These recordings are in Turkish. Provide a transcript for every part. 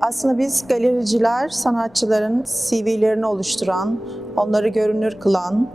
Aslında biz galericiler, sanatçıların CV'lerini oluşturan, onları görünür kılan,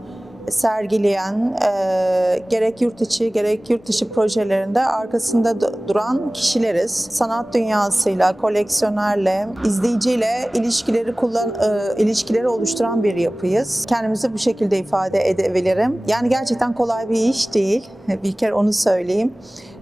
sergileyen, e, gerek yurt içi gerek yurt dışı projelerinde arkasında du- duran kişileriz. Sanat dünyasıyla, koleksiyonerle, izleyiciyle ilişkileri kullan e, ilişkileri oluşturan bir yapıyız. Kendimizi bu şekilde ifade edebilirim. Yani gerçekten kolay bir iş değil. Bir kere onu söyleyeyim.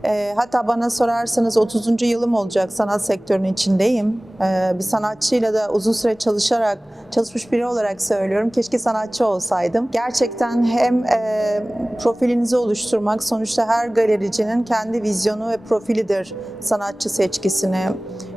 E, hatta bana sorarsanız 30. yılım olacak sanat sektörünün içindeyim. E, bir sanatçıyla da uzun süre çalışarak, çalışmış biri olarak söylüyorum. Keşke sanatçı olsaydım. Gerçekten hem e, profilinizi oluşturmak, sonuçta her galericinin kendi vizyonu ve profilidir sanatçı seçkisini,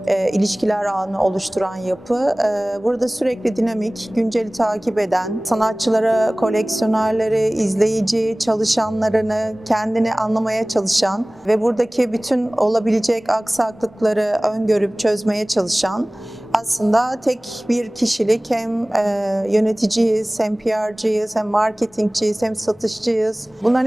e, ilişkiler ağını oluşturan yapı. E, burada sürekli dinamik, günceli takip eden, sanatçılara, koleksiyonerleri, izleyici, çalışanlarını, kendini anlamaya çalışan ve buradaki bütün olabilecek aksaklıkları öngörüp çözmeye çalışan aslında tek bir kişilik hem e, yöneticiyiz, hem PR'cıyız, hem marketingciyiz, hem satışçıyız. Bunların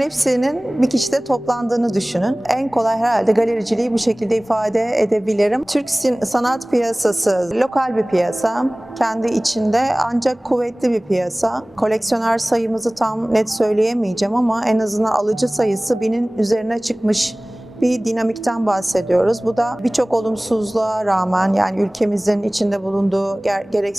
hepsinin bir kişide toplandığını düşünün. En kolay herhalde galericiliği bu şekilde ifade edebilirim. Türk sanat piyasası lokal bir piyasa. Kendi içinde ancak kuvvetli bir piyasa. Koleksiyoner sayımızı tam net söyleyemeyeceğim ama en azından alıcı sayısı binin üzerine çıkmış bir dinamikten bahsediyoruz. Bu da birçok olumsuzluğa rağmen yani ülkemizin içinde bulunduğu ger- gerek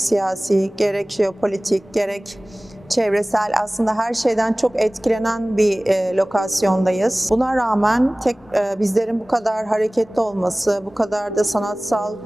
siyasi, gerek jeopolitik, gerek çevresel aslında her şeyden çok etkilenen bir e, lokasyondayız. Buna rağmen tek e, bizlerin bu kadar hareketli olması, bu kadar da sanatsal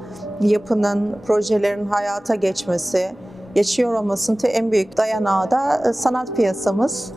yapının, projelerin hayata geçmesi, yaşıyor olmasının en büyük dayanağı da e, sanat piyasamız.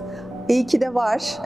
İyi ki de var.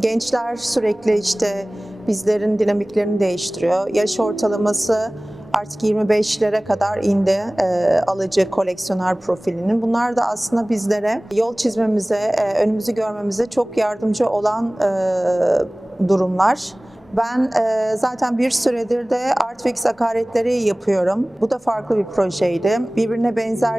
Gençler sürekli işte bizlerin dinamiklerini değiştiriyor. Yaş ortalaması artık 25'lere kadar indi e, alıcı koleksiyoner profilinin. Bunlar da aslında bizlere yol çizmemize, e, önümüzü görmemize çok yardımcı olan e, durumlar. Ben e, zaten bir süredir de Artfix akaretleri yapıyorum. Bu da farklı bir projeydi. Birbirine benzer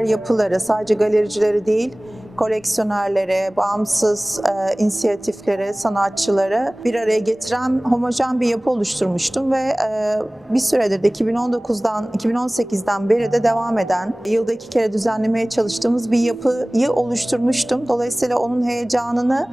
yapıları, sadece galericileri değil, koleksiyonerleri, bağımsız e, inisiyatifleri, sanatçıları bir araya getiren homojen bir yapı oluşturmuştum ve e, bir süredir de 2019'dan 2018'den beri de devam eden yılda iki kere düzenlemeye çalıştığımız bir yapıyı oluşturmuştum. Dolayısıyla onun heyecanını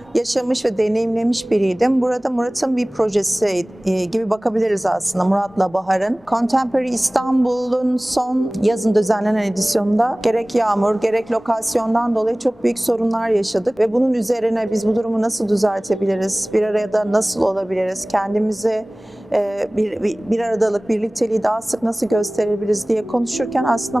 yaşamış ve deneyimlemiş biriydim. Burada Murat'ın bir projesi e, gibi bakabiliriz aslında Murat'la Bahar'ın. Contemporary İstanbul'un son yazın düzenlenen edisyonunda gerek yağmur gerek lokasyondan dolayı çok büyük sorunlar yaşadık ve bunun üzerine biz bu durumu nasıl düzeltebiliriz? Bir araya da nasıl olabiliriz? Kendimizi e, bir, bir, aradalık, birlikteliği daha sık nasıl gösterebiliriz diye konuşurken aslında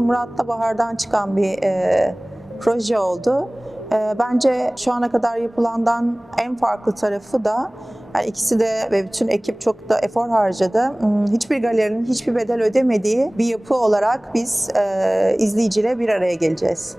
Murat'la Bahar'dan çıkan bir e, proje oldu. Ee, Bence şu ana kadar yapılandan en farklı tarafı da yani ikisi de ve bütün ekip çok da efor harcadı. Hmm, Hiçbir galerinin hiçbir bedel ödemediği bir yapı olarak biz e, izleyiciyle bir araya geleceğiz.